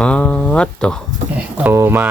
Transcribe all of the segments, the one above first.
อ๋อตัวโทรมา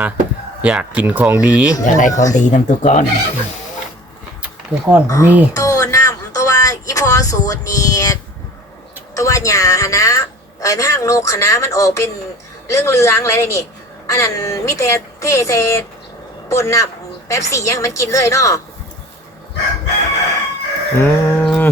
อยากกินของดี อยากได้ของดีนำตัวก้อนตัวก้อนก็มีตัวน้ำตัวว่าอีพอสูตรนี่ตัวว่าหญ้าหนนะเออทางนกหนนะมันออกเป็นเรื่องเรืองๆอะไรนี่ อันนั้นมีแต่เทใส่ปนน้ำแป๊บซี่ยังมันกินเลยเนาะอืม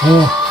โอ้โอ้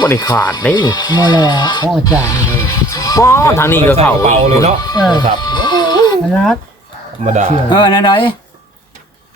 บ่ได้ขาดได้มาแล้วของอาจารย์เลยป้อทางนี้ก็เข้าเบาเลยเนาะเออครับอันนัดธรรมดาเชื่อเออนั่นได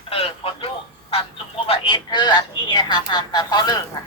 เออฝนลูกอันสมมติว่าเอเธอร์อันที่หาหาแต่พอเลิกอะ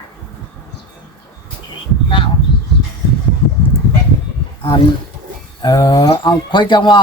น่าอันเออเอาค่อยจังว่า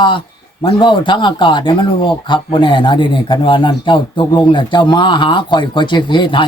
มันเว้าทั้งอากาศเนี่ยมันบ่คักบ่แน่นะเดี๋ยวนี้กันว่านั่นเจ้าตกลงแล้วเจ้ามาหาข่อยข่อยสิเฮ็ดให้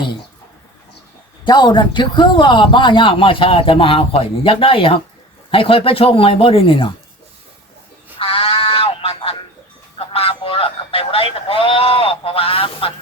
เจ้านั่นคือคือว่ามายากมาชาจะมาหาข่อยนี่อยากได้ครับ ให้ข่อยไปชงให้บ่ได้นี่น่ะอ้าวมันอันก็มาบราก็ไปบ่ได้แต่บ่เพราะว่ามัน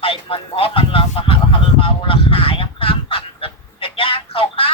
ไปมันเพราะมันเราเราเราราคายังข้ามพันกันเป็นย่างเขาค่า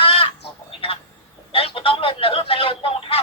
เอ้ยกูต้องลงนะเออในลงต้องทำ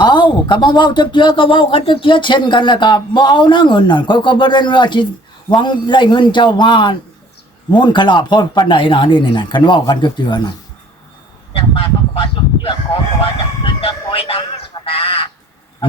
เอาก็มาเว้าจับเจือก็เว้ากันจับเจือเช่นกันแล้วก็บ่เอานะเงินนั่นข่อยก็บ่ได้ว่าสิหวังได้เงินเจ้ามามูลขลาพอปานใดนะนี่นี่น่ะคันเว้ากันจับเจือน่ะอย่างมาก็ว่าจุดเชื่อขอเพราะว่าจะคือจะโวยน้ำขนาด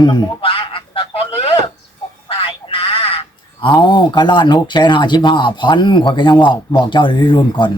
สมมติว่าอันจะทนเลือกผมตายนะเอากะล้าน6แสน55,000ข่อยก็ยังเว่าบอกเจ้าได้รุ่นก่อน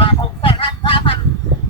มาหกแสนห้าห้าพัน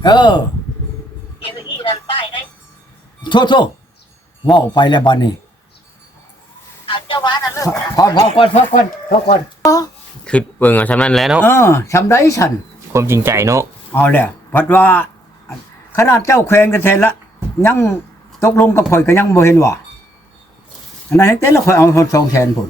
เออเอซีดันใต้ได้ โทษๆเว้าไปแล้วบัดนี้อาเจ้าว่านั่นเลือกพอพอก่อนพอก่อนพอก่อนคือเบิ่งเอาซำนั้นแหล้วเนาะเออทำได้ฉันความจริงใจเนาะเอาแหละพัดว่า ขนาดเจ้าแขวงกันแทนละยังตกลงกับข่อยก็ยังบ่เห็นว่าอันนั้นเต้นแล้วข่อยเอาคนสองแสนพุ่น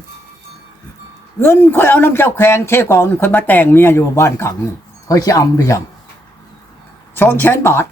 เงินข่อยเอาน้ำเจ้าแขวงเทกองนี่ข่อยมาแต่งเมียอยู่บ้านขังนี่ข่อยสิอำไปจังสองแสนบาท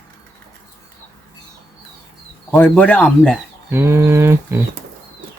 ข่อยบ่ได้อำแหละ อืมอืม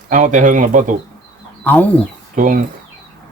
เอาแต่เฮิงแล้วบ่ตุกเอาช่วง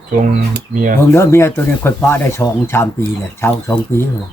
ช่วงเมียเพิ่งเลิกเมียตัวนี้ข่อยป้าได้สองสามปีแล้วชาวสองปีแล้ว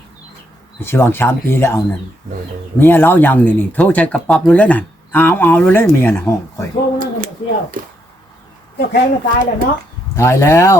ชิวางสามปีแล้วเอานั่นโดยโดยเมียเรายังนี่นี่โทรใช้กระปับรู้แล้วนั่นเอาเอารู้แล้วเมียน่ะห้องข่อย โชคนั่นกันมาเที่ยว เจ้าแข้งก็ตายแล้วเนาะตายแล้ว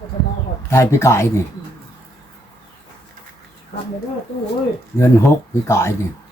ก็จะนอนก่อนตายปีกายนี่ ทำไปด้วยตู้เอ้ยเงินหกปีกายนี่เ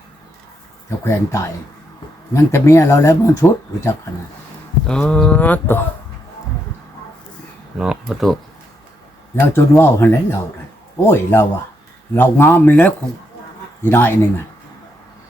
จ้าแขวงตายยังแต่เมียเราแล้วมันชุดรู้จักกันนะอ๋อตัวเนาะประตูเราจนว่าวหันแหล้วเราน่ะโอ้ยเราอะเรางามมันแล้วคุณยีนายนี่น่ะ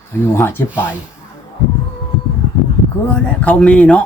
อายุห้าชิบปลายคือแล้วเขามีเนาะ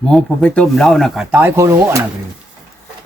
หมอผมไปต้มเหล้าน่ะก็ตายโคโรอันนั้นคือ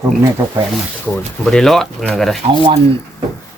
ต้มเนี่ยเจ้าแขวงน่ะโกนบ่ได้รอดนั่นก็ได้เอาวัน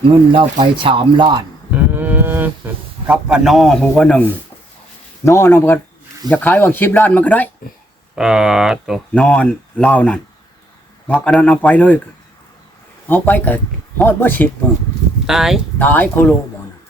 เงินเราไปสามล้านอืม กับอันนอหัวหนึ่งนอนะมันก็จะขายว่าชิบล้านมันก็ได้อ่าตัวนอนเล่านั่นว่ากันนั้นเอาไปเลยเอาไปก็ฮอดบ่สิบมือตายตายโคโลบ่นะ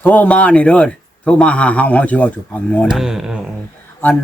โทรมานี่เด้อโทรมาหาเฮาเฮาสิเว้าสู่ฟังหมอนะอืมอืมอืมอัน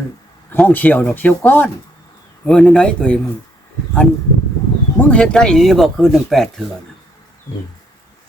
ห้องเชียวดอกเชียวก้อนเออนั่นได้ตัวเองมึงอันมึงเฮ็ดได้อีบ่คือ1 8เถื่อนะอืม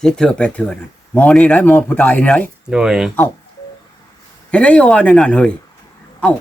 สิเถื่อ8เถื่อนั่นหมอนี่ได้หมอผู้ตายนี่ได้โดย เอ้าเห็นได้ยังว่านั่นนั่นเฮ้ยเอ้า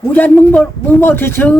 กูยันมึงบ่มึงบ่ชื่อ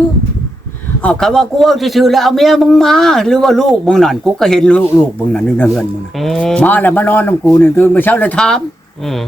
ๆเอ้าคำว่ากูเอาชื่อๆแล้วเอาเมียมึงมาหรือว่าลูกมึงนั่นกูก็เห็นลูกลูกมึงนั่นอยู่ในเรือนมึงน่ะอืมมาแล้วมานอนนํกูนี่ตื่นมาเช้าแล้วถามอืม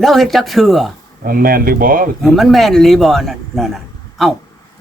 แล้วเฮ็ดจักเทื่อมันแม่นหรือบ่เออมันแม่นอีหลีบ่นั่นนั่นน่ะเอ้า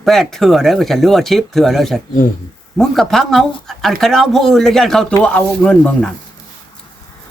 แปดเทื่อได้ว่าฉันหรือว่าชิปเทื่อแล้วฉันอืมมึงก็พังเอาอันคณะเอาผู้อื่นแล้วยันเข้าตัวเอาเงินมึงนั่น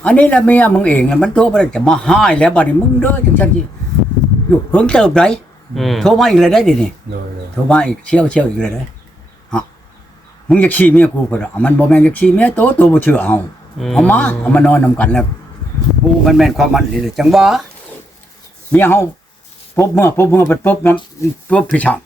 อันนี้ละเมียมึงเองน่ะมันตัวบ่ได้จะมาให้แล้วบัดนี้มึงเด้อจังซั่นสิอยู่เพิ่งเติบได้อืมโทรมาอีกเลยได้ดินี่โดยโดยโทรมาอีกเชี่ยวเชี่ยวอีกเลยได้ฮะมึงอยากขี้เมียกูก็ได้อะมันบ่แม่นอยากขี้เมียโตโตบ่เชื่อเอาเอามาเอามานอนนำกันแล้วกูมันแม่นความมันนี่จังว่าเมียเฮาปุ๊บเมื่อปุ๊บเมื่อปุ๊บปุ๊บน้ำปุ๊บพี่ช่าง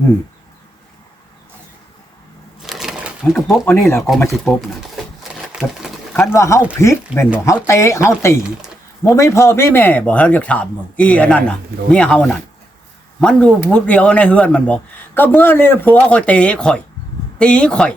อืมมันก็ปุ๊บอันนี้แหละก็มาสิปุ๊บนะแต่ คันว่าเฮาผิดแม่นบ่เฮาเตะเฮาตีบ่มีพ่อมีแม่บ่เฮาจะถามมึงอีอันนั้นน่ะเมียเฮานั่นมันอยู่ผู้เดียวในเฮือนมันบ่ก็เมื่อเลยผัวข่อยตีข่อย ตีข่อย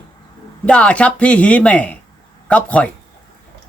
ด่าชับพี่หีแม่ กับข่อย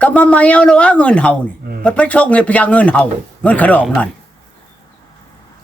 ก็มาไม่เอาแล้วว่าเงินเฮานี่มันไปชกเงินพยาเงินเฮาเงินขะดองนั่น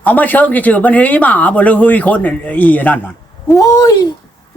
เอามาเชิงชื่อๆมันหีหมาบ่เลยหุยคนนั่นอีอันนั้นนั่นโอ้ย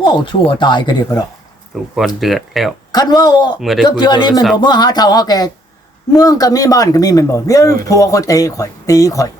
ว้าวชั่วตายก็ดีก็ดอก ทุกคนเดือดแล้ว คันว่าเมื่อได้เจ้าคุยเชื่อนี่มันโทรศับพท์อกเมื่อหาเท่าหาแก่เมืองก็มีบ้านก็มีแมันบอกเดี๋ยวผัวเขาเตะข่อย ตีข่อย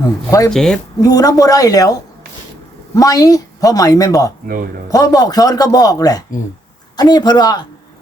อืมข่อยเจ็บอยู่น้ำบ่ได้แล้ว ไหมเพราะไหมแม่นบอกโดยโดยพอบอกช้อนก็บอกแหละอืมอันนี้เพราะว่า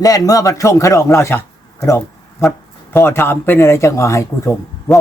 แล่นเมื่อบัดชงขะดองเราชะขะดองบัดพอถามเป็นอะไรจังหวะให้กูชมเว่า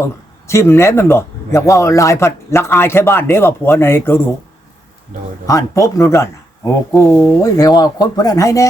ชิมแล้วมันบอกอยากเว่าลายผัดลักอายแท้บ้านเด้ว่าผัวในตัวดูโดยโดยหันปุ๊บนู่นนั่นน่ะ โอ้กูเรียกว่าคนผู้นั้นให้แน่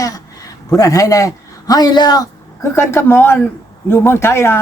ผู้นั้นให้แน่ ให้แล้ว คือกันกับหมออันอยู่เมืองไทยนะ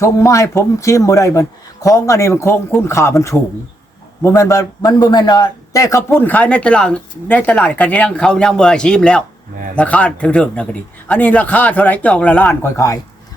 ชงมาให้ผมชิมบ่ได้มันของอันนี้มันคงคุณค่ามันสูงบ่แม่นว่ามันบ่แม่นว่าแต่เขาปุ้นขายในตลาดในตลาดกันยังเขายังบ่ให้ชิมแล้วแม่นราคาถึงๆนั่นก็ดี อันนี้ราคาเท่าไหร่จอกละล้านค่อยขาย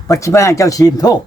ปัจจุบันให้เจ้าชิมโทษ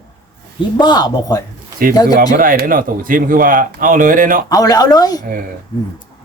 พี่บ้าบ่ค่อยชิมคือว่าบ่ได้เด้เนาะตู่ชิมคือว่าเอาเลยได้เนาะเอาแล้วเอาเลย เออ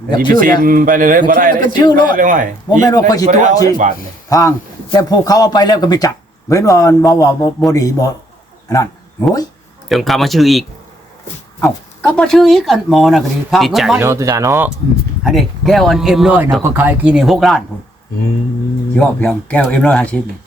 อืมยิบชิมไปเลยเลยบ่ได้อยากชื่อได้เป็นชื่อชิมไปเลยไว้บ่แม่นว่าคนสิตัวชิมบาทนี่ทาง แต่ผู้เขาเอาไปแล้วก็ไปจับเว้นว่ามันบ่ว่าบ่บ่ดีบ่อันนั้นโอ้ยจนกลับมาชื่ออีกเอ้าก็บ่ชื่ออีกอันหมอน่ะก็ดีทางติดใจงินเนาะมาตุจานเนาะอืมอันนี้แก้วอันเอ็มร้อยนะก็ขายกี่นี่6ล้านพุ่นอืมสิว่าเพียงแก้วเอ็มร้อย50นี่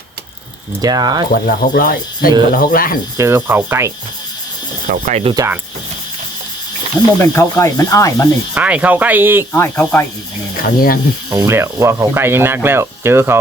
ยาขวดละหกร้อยเอ้ยขวดละหกล้านเจอเขาไก่เขาไก่ตุจาน มันบ่เป็นเขาใกล้มันอ้ายมันนี่อ้ายเขาไก่อีกอ้ายเขาใกล้อีกอันนี้นะเขายังเอาแล้วว่าเขาไก่ยังนักแล้ว เจอเขา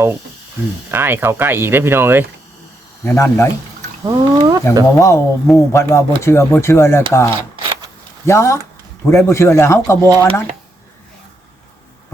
อืมอ้ายเขาไก่อีกได้อพี่น้องเอ้ยอย่างนั้นเลยอย่างว่าเว่าหมู่พัดว่าบ่เชื่อบ่เชื่อแล้วก็ยาผู้ใดบ่เชื่อแล้วเฮาก็บ่อันนั้นไป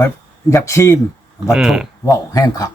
อยากชิมบัดทุกเว้าแห้งคัก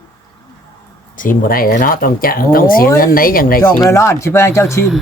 ชิมบ่ได้แล้วเนาะต้องจะต้องเสียเงินไหนอย่างไรจองชิมละล้านสิไปให้เจ้าชิม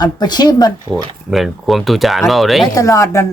อันไปชิมมันโอ้ยเหมือนความตุจานเว้าเด้ในตลาดนั่น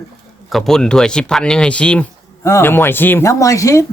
กระปุ่นถ้วยชิพันยังให้ชิมเออยังบ่ให้ชิมยังบ่ให้ชิม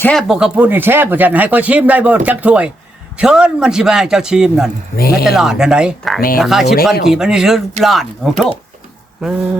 แช่บ่กระปุ้นนี่แช่บ่จันให้ก็ชิมได้บ่จักถ้วย เชิญมันสิไปให้เจ้าชิมนั่นในตลาดนั่นไดแม่ราคาชิพันกีบอันนี้ซื้อล้านโอ้โห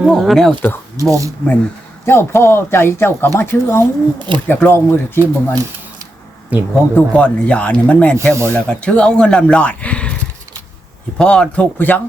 โอ้แนวตัวบ่แม่นเจ้าพ่อใจเจ้าก็มาชื่อเอาโอ้อยากลองมือที่มึงอันนี่ของตู้ก่อนนี่อย่านี่มันแม่นแท้บ่แล้วก็ชื่อเอาเงินลำลาด ที่พ่อถูกผู้ชัง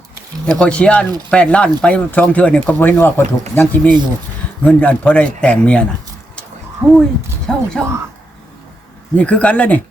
แต่ก็เชียร์อัน8ล้านไปช่องเทื่อนี่ก็บ่เห็นว่าคนถูกยังสิมีอยู่เงินอันพอได้แต่งเมียน่ะอุ้ยเช่าเช่านี่คือกันแล้วนี่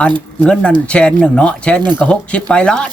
อันเงินนั้นแสนหนึ่งเนาะแสนหนึ่งก็60ไปล้าน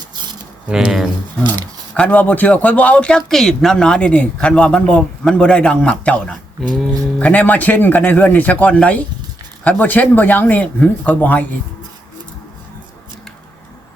แม่นอืมคันว่าบ่เชื่อข่อยบ่เอาจักกีบน้ำหนาดินี่คันว่ามันบ่มันบ่ได้ดังหมักเจ้านั่นอืมคันได้มาเช่นกันในเฮือนนี่ซะก่อนไดคันบ่เช่นบ่หยังนี่หึข่อยบ่ให้อีก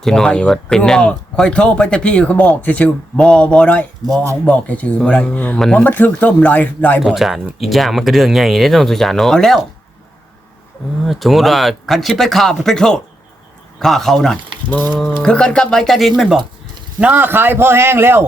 ที่หน่อยว่าเป็นนั่นคือว่าข่อยโทรไปแต่พี่เขาบอกซื่อๆบ่บ่ได้บ่เอาบอกซื่อๆบ่ได้เออมันเพราะมันถูกต้มหลายหลายตุบ่อยจานอีกอย่างมันก็เรื่องใหญ่เด้อน้องตุจานเนาะเอาแล้วเออสมมุติว่าคันสิไปฆ่าไปโทษฆ่าเขานั่นบ่คือกันกับใบจาดินแมันบอกหน้าขายพอแห้งแล้ว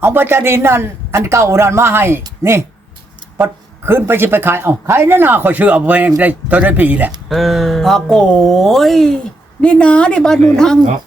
เอาใบจาดินนั่นอันเก่านั่นมาให้ นี่พอขึ้นไปสิไปขายเอาขายนั่นน่ะขอยเชื่อเอาไปแห้งได้ตัวได้ปีแหละเอออาโกย นี่นานี่บ้านนุ่นหังเนาะ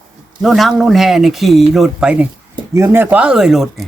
นุ่นหังนุ่นแห่นี่ขี่รถไปนี่ยืมได้กว่าเอ้ยรถนี่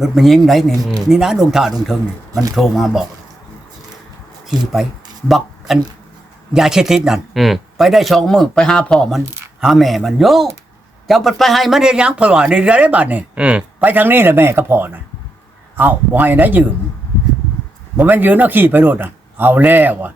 รถมันยิงได้นี่นี่นะลงท่าลงเทิงนี่มันโทรมาบอก ขี่ไป บักอันยาเชดทิศนั่น อืม ไปได้สองมือไปหาพ่อมัน หาแม่มันโยเจ้าไปไปให้มันเฮ็ดหยังเพราะว่าได้ได้บัดนี่ อืม ไปทางนี้แหละแม่ก็พ่อน่ะเอาบ่ให้ได้ยืมบ่แม่นยืมเนาะขี่ไปรถน่ะ เอาแล้วอะ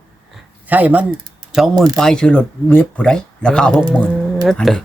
ใช่มัน 20,000ไปซื้อรถเว็บผู้ใดราคา60,000อันนี้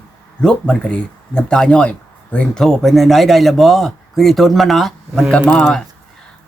ลุกมันก็ดี น้ำตาย่อยตัวเองโทรไปไหนๆได้ละบ่คือได้ทนมานะมันก็มา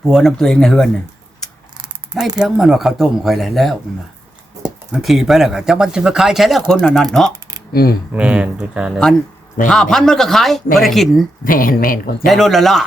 ปัวน้ำตัวเองในเฮือนนี่ได้เพียงมันว่าข้าวต้มข่อยแล้วแล้วมันว่ามันขี่ไปแล้วก็จะมันจะไปขายใช้แล้วคนอันนั้นเนาะอืมแม่นตุจานเลยอันแม่นห้าพันมันก็ขายแม่นไม่ได้กินแม่นแม่นของเจ้าได้รถละล่ะ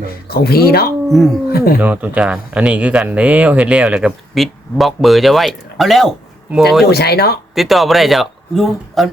เลยของพี่เนาะอืมโนตุจาน อันนี้คือกันแล้วเฮ็ดแล้วแล้วก็ปิดบล็อกเบอร์จะไว้ เอาแล้ว โมจะอยู่ใช้เนาะติดต่อบ่ได้เจ้า อยู่อัน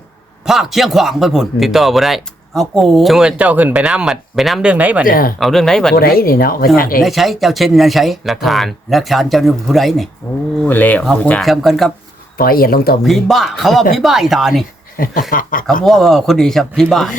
ภาคเชียงขวางไปพุ่นติดต่อบ่ได้เอาโกช่วงเจ้าขึ้นไปน้ำบัดไปน้ำเรื่องไหนบัดนี่เอาเรื่องไหนบัดผู้ใดนี่นี่เนาะเอว่าอจักเองได้ใช้เจ้าเช่นนั้นใช้หลักฐานรักฐานเจ้านี่ผู้ใดนี่โอ้แล้วเอาตุคุยจานแคมกันกับปล่อยเอียดลงตมผีบ้าเขาว่าผีบ้าอีตานี่เขาบอกว่าคนดีสับพี่บ้าน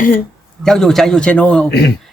เจ้าอยู่ใจอยู่เชโน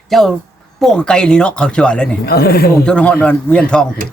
เจ้าป้วงไกลลีเนาะเขาชวนแล้วนี่ป้วงจนฮอดวันเวียนทองพี่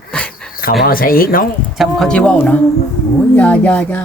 เขาเอาใส่อีกน้องจำเขาที่เว่านะโอ้ยอยาอยาอยา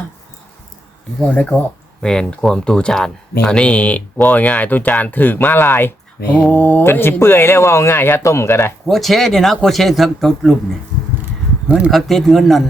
เว่าได้ก็ แม่นความตูจานอันนี้เว่าง่ายตูจานถึกมาลายแม่โอ้ยจนสิเปื่อยแล้วเว่าง่ายชาต้มก็ได้ หัวเชนี่นะหัวเชทั้งตัวลุมนี่เงินเขาติดเงินนั่น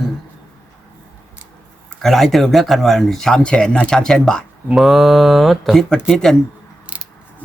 ก็หลายเติมแล้วกันว่าสามแสนนะสามแสนบาท เมื่อตัว ติดปฏิดอัน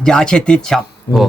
ยาเชติดฉับ โอ้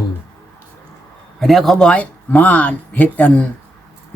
อันนี้เขาบอกให้มาเฮ็ดอัน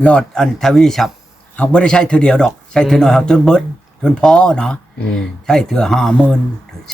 หลอดอันทวีฉับเขาไม่ได้ใช้เธอเดียวดอก ใช้เธอหน่อยเขาจนเบิดจนพอเนาะอืมใช่เธอห้าหมื่น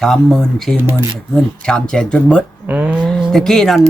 สามหมื่นสี่หมื่นเงินสามแสนจนเบิดอืมตะกี้นั่น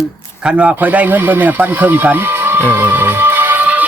คันว่าคอยได้เงินตัวเนี้ปั้นครึ่งกันอืมอืมอืม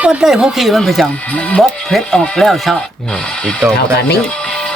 ก็ได้หัวขี้มันไปจังมันบล็อกเพชรออกแล้วเช้าเนี่ยติดต่อเท่าบ่ได้กันนี้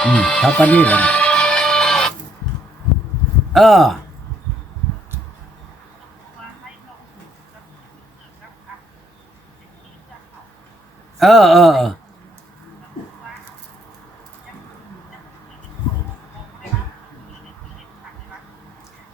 อืมเท่ากันนี่เลยเออ เออเออ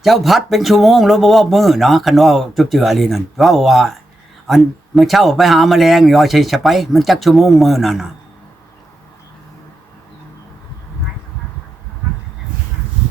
เจ้าพัดเป็นชั่วโมงแล้วบอกว่ามือเนาะคันว่าจุบเจืออะไรนั่นว่าว่า อันมื่อเช้าไปหาแมลงย่อยใช่ใช่ไป มันจักชั่วโมงมือนั่นน่ะ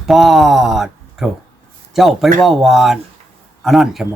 ปอดโถเจ้าไปว่าวานอันนั้นใช่ไหม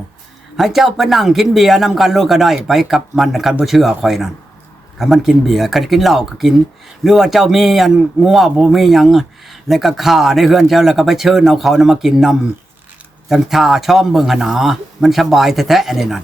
ให้เจ้าไปนั่งกินเบียร์นำกันโลกก็ได้ ไปกับมันกันบ่เชื่อคอยนั่น คันมันกินเบียร์คันกินเหล้าก็กิน หรือว่าเจ้ามีอันงัวบ่มีหยังแล้วก็ฆ่าในเฮือนเจ้าแล้วก็ไปเชิญเอาเขานำมากินนำจังทาชอมเบิ่งหนนามันสบายแท้ๆอันนี้นั่น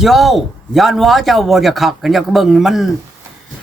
โยยานว่าเจ้าบ่จะขักกันอยากเบิ่งมัน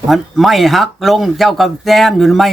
มันไม่หักลงเจ้ากับแต้มอยู่ไม่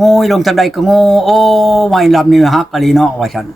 งูลงทำใดก็งูโอ้ไม่ลำนี่หักอะไรเนาะว่าฉัน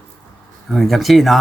ออจังซี่นะ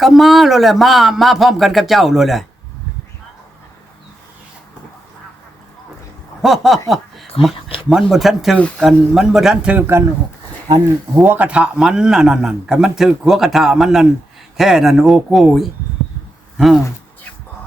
ก็มาโลดแหละมามาพร้อมกันกับเจ้าโลดแหละมันบ่ทันถือกัน มันบ่ทันถือกัน อันหัวกระทะมันน่ะนั่นนั่นกันมันถือหัวกระทะมันนั่นแท้นั่นโอ้กูยฮะ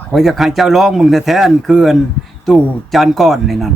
ขอยจะให้เจ้าร้องมึงแท้ๆอันคืออันตู้จานก้อนนี่นั่น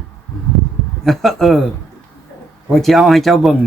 เออเออขอยสิเอาให้เจ้าเบิ่ง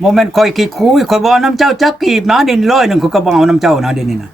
โมเมนต์คอยขี้คุยคอยบอาน้ำเจ้าจักกีบนะด่นร้อยหนึ่งเขาก็บ่เอาน้ำเจ้านะเด่นนี่นะ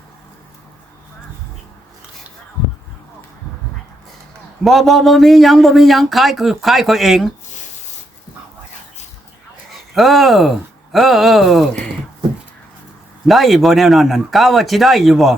บ่บ่บ่มีหยังบ่มีหยังขายคือขายข่อยเอง เออ เออเออเออได้บ่แนวนั้นนั่นกะว่าสิได้อยู่บ่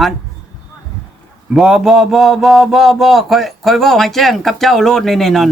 อันบ่บ่บ่บ่บ่บ่ข่อยข่อยเว้าให้แจ้งกับเจ้าโลดนี่นี่นั่น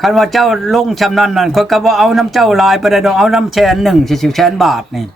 คันว่าเจ้าลงชำนั้นนั่นข่อยก็บ่เอาน้ำเจ้าลายไปได้ดอกเอาน้ำแชนหนึ่งสิบแสนบาทนี่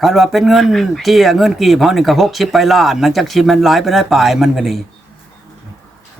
คันว่าเป็นเงินที่เงินกีบเขาะนี่ก็หกชิปไปล้านนั่นจักชิปมันหลายไปได้ปลายมันก็ดี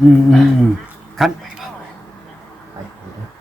อืมอืมคัน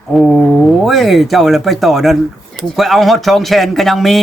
โอ้ย เจ้าเลยไปต่อดันคอยเอาฮอดชองแชนก็ยังมี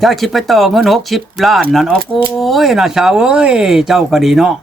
เจ้าชิปไปต่อเงินหกชิปล้านนั่นโอ้ยน่าชาวเอ้ยเจ้าก็ดีเนาะ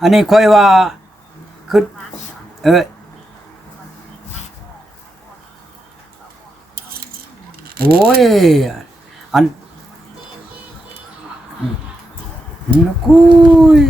อันนี้ค่อยว่าคือ เออโอ้ย อันอืมกุย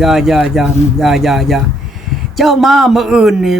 ยายายายายายาเจ้ามาเมื่ออื่นนี่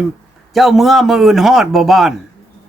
เจ้าเมื่อเมื่ออื่นฮอดบ่บ้าน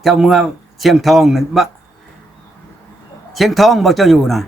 เจ้าเมื่อเชียงทองนั่นบะเชียงทองบ่เจ้าอยู่นะ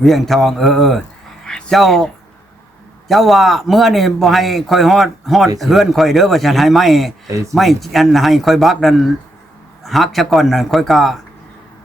เวียงทอง เออเออเจ้า เจ้าว่าเมื่อนี่บ่ให้ค่อยฮอดฮอดเฮือนค่อยเด้อว่าฉันให้ไม่ไม่อันให้ค่อยบักนั่นฮักซะก่อนน่ะค่อยก็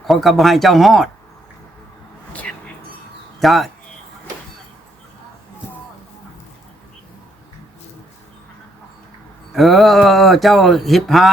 คนก็บ่ให้เจ้าฮอดจะเออเออเออ เจ้าหิบหา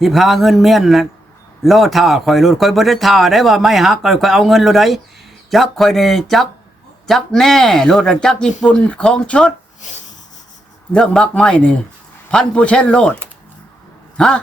หิบหาเงินเมียนน่ะล่อท่าข่อยรถข่อยบ่ได้ท่าได้ว่าไม่ฮักข่อยเอาเงินรถได้จักข่อยนี่จัก จักแน่รถจักญี่ปุ่นของชด เรื่องบักไม้นี่ พันผู้เช่นโลด ฮะ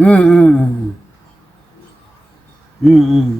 อืมอืมอืมอืม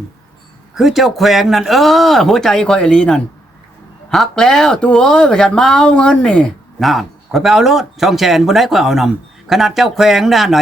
คือเจ้าแขวงนั่นเออ หัวใจคอยอลีนั่นหักแล้วตัวเอ้ยประชันมาเอาเงินนี่นั่นคอยไปเอารถช่องแชนบนได้คอยเอานำขนาดเจ้าแขวงด้านไหน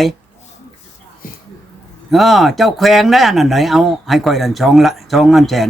เออ เจ้าแขวงได้อันนั้นไหนเอาให้คอยดันช่องละช่องอันแสน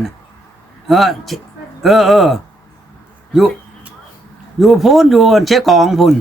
เออ เออเอออยู่อยู่พูนอยู่เชกองพูน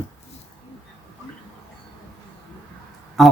เอา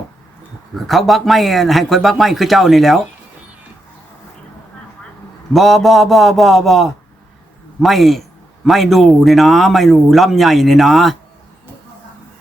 เขาบักไม่ให้คอยบักไม่คือเจ้านี่แล้วบอบอบอบอบอไม่ไม่ดูนี่นะ ไม่ดูลำใหญ่นี่นะ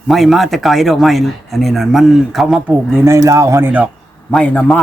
ไม่มาแต่ไกลดอกไม้อันนี้น่ะมันเขามาปลูกอยู่ในลาวเฮานี่ดอก ไม่นะมา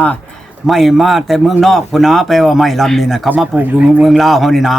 ไม่มาแต่เมืองนอกพุ่นนะแปลว่าไม่ลำนี่นะเขามาปลูกอยู่เมืองลาวเฮานี่นะ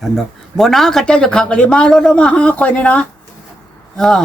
ท่านดอกบนะข้าเจ้าจะขักอะไรมารถเอามาหาข่อยนี่นะเออ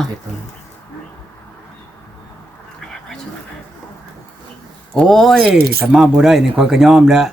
โอ้ยกันมาบ่ได้นี่ข่อยก็ยอมแล้ว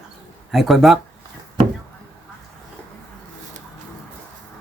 ให้ข่อยบัก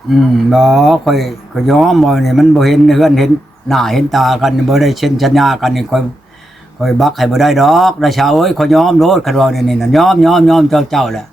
อืมบ่คอยก็ยอมบ่นี่ยมันบ่เห็นเฮือนเห็นหน้าเห็นตากันบ่ได้เช่นสัญญากันนี่คอย ค่อยบักให้บ่ได้ดอกได้ชาวเอ้ยคอยยอมโลดคันว่านี่นี่น่ะยอมยอมยอมเจ้าเจ้าแหละ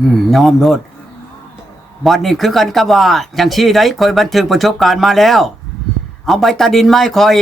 อืมยอมโลดบัดนี้คือกันกับว่าจังซี่ได้ค่อยบันทึกประสบการณ์มาแล้ว เอาใบตาดินไม้ค่อย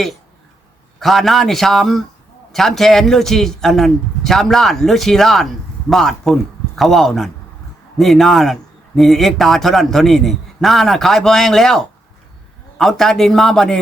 ค่าหน้านี่ชามชามแสนหรือชีอันนั้นชามล้านหรือชีล้าน บาทพุ่นเขาว้านั่นนี่หน้าน่ะนี่เอกตาเท่านั้นเท่านี้นี่หน้าน่ะขายพอแห้งแล้ว เอาตาดินมาบัดนี้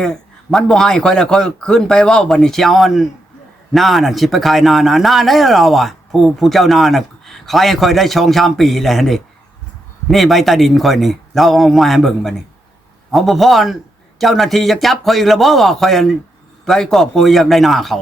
มันบ่ให้ค่อยแล้วค่อยขึ้นไปว้าบัดนี้สิเอาอัน หน้าน่ะสิไปขายหน้านะหน้าไหนเราอะ ผู้ผู้เจ้าหน้าน่ะขายให้คอยได้ชองชามปีเลยหั่นดินี่ใบตาดินคอยนี่ เราเอามาให้เบิ่งบัดนี้เอาบ่พอเจ้าหน้าที่อยากจับคอยอีกแล้วบ่ว่าคอยไปกอบโกยอยากได้หน้าเขา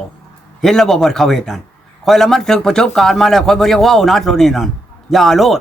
เห็นแล้วบ่ว่าเขาเฮ็ดนั่นคอยละมันถึกประสบการณ์มาแล้วคอยบ่อยากว้านะตัวนี้นั่นอย่าโลด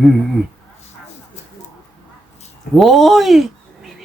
อืมอืมโว้ย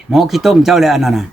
หมอขี้ต้มเจ้าแล้วอันนั้นน่ะ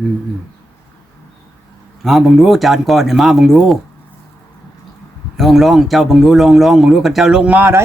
อืมอืมมาบังดูจานก้อนเนี่ยมาบังดูลองลองเจ้าบังดูลองลองบังดูขันเจ้าลงมาได้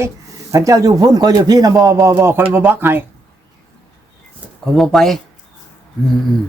ขันเจ้าอยู่พุ่นคอยอยู่พี่นะบ่บ่บ่คอยบ่บักให้คอยบ่ไป อืมอืม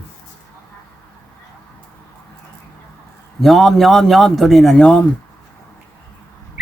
ยอมยอมยอมตัวนี้นะยอม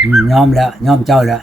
อืมยอมแล้วยอมเจ้าแล้ว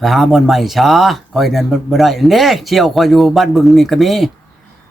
ไปหาบนใหม่ช้าคอยนั่นบ่บ่ได้เน่เชี่ยวคอยอยู่บ้านบึงนี่ก็มี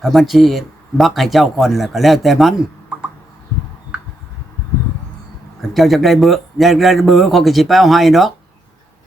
ก็มันชีบักให้เจ้าก่อนแหละก็แล้วแต่มันเจ้าจะได้เบอร์อยากได้เบอร์เขาก็สิไปเอาให้ดอก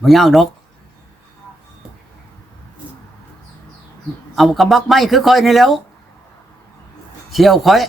บ่ยากดอก เอากระบักไม้คือคอยนี่แล้วเชี่ยวคอย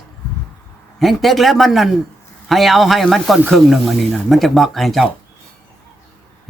แห้งเต็กแล้วมันนั่นให้เอาให้มันก้อนครึ่งหนึ่งอันนี้นะมันจะบักให้เจ้า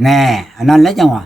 แน่ อันนั้นแล้วจังหวะ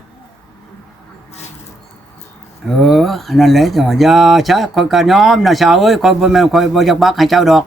เอออันนั้นแหละจังหวะอย่าช้คอยกระยอมนะชาวเอ้ยคอยบ่แม่นคอยบ่อยากบักให้เจ้าดอก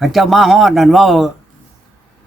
กันเจ้ามาฮอดนั่นเว่า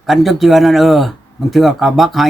กันจบเจือนั่นเออบางเทื่อก็บักให้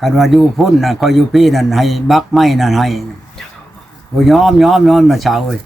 กันว่าอยู่พุ่นน่ะคอยอยู่พี่นั่นให้บักไม้นั่นให้โอ้ยยอมยอมยอมมาเช้าเอ้ย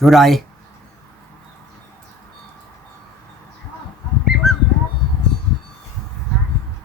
ตัวใด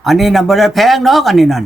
อันนี้นั่นบริแพงเนาะอันนี้นั่น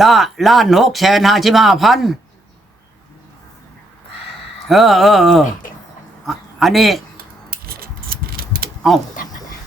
ล้าล้านหกแสนห้าสิบห้าพันเออเออเอออันนี้เอา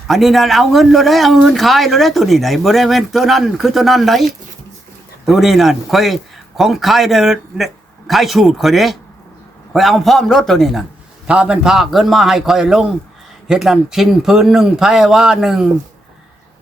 อันนี้นั่นเอาเงินเราได้เอาเงินขายเราได้ตัวนี้ไหนบริเวณตัวนั้นคือตัวนั้นไหนตัวนี้นั่นค่อยของขายได้ขายชูดค่อยเด้ค่อยเอาพร้อมรถตัวนี้นั่นถ้าเป็นภาคเงินมาให้ค่อยลงเฮ็ดนั่นชิ้นพื้นหนึ่งแพรว่าหนึ่ง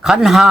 ขันห้า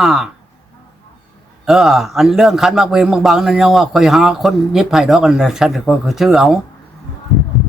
เออ อันเรื่องขันมักเวงบางนั่นยังว่าค่อยหาคนยิบไผ่ดอกกันฉันก็คือชื่อเอา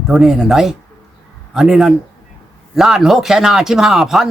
ตัวนี้นั่นไหนอันนี้นั่นล้านหกแสนห้าชิบห้าพัน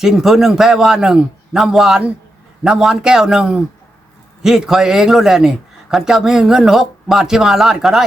สินพื้นหนึ่งแพ้ว่าหนึ่งน้ำหวาน น้ำหวานแก้วหนึ่งฮีดคอยเองรู้แหละนี่ขันเจ้ามีเงินหกบาทชิมห้าล้านก็ได้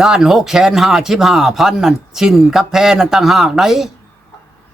ล้านหกแสนห้าชิบห้าพันนั่นชินกับแพนั่นตั้งหากไหน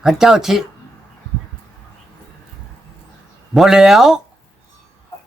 ขันเจ้าชิบ่แล้ว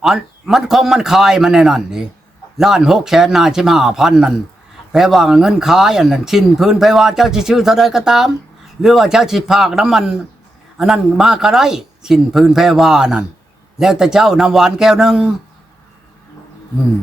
อันมันคงมันคายมันในนั่นดิล้านหกแสนนาชิมห้าพันนั่นแปลว่าเงินขายอันนั้นชินพื้นแปลว่าเจ้าสิชื่อเท่าใดก็ตาม หรือว่าเจ้าสิภาคน้ำมัน อันนั้นมาก็ได้ชินพื้นแปลว่านั่นแล้วแต่เจ้าน้ำหวานแก้วหนึงอืม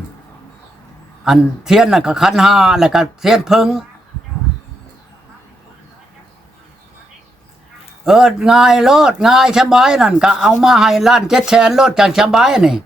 อันเทียนน่ะก็คันหาแล้วก็เทียนพึ่งเออง่ายโลดง่ายสบายนั่นก็เอามาให้ล้านเจ็ดแสนโลดจังสบายนี่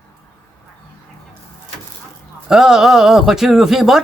เออเออเออขาชื่อพี่บด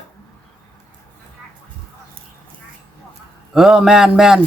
เออแมนแมน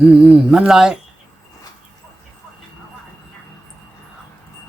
อืมอืมมันไร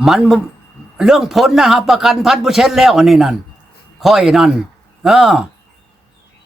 มันเรื่องผลนะครับประกันพันเปอร์เซ็นต์แล้วอันนี้นั่น ค่อยนั่น เออ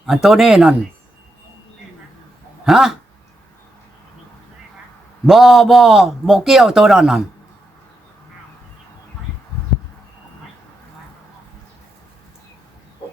อันตัวนี้นั่น ฮะบอบอบอเกี่ยวตัวนั้นนั่น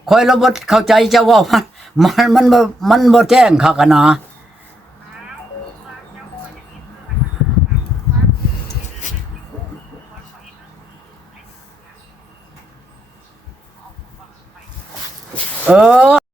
คอยระบดเข้าใจจะว่ามัน มันมันมันบ่แจ้งคักอะนะ เออ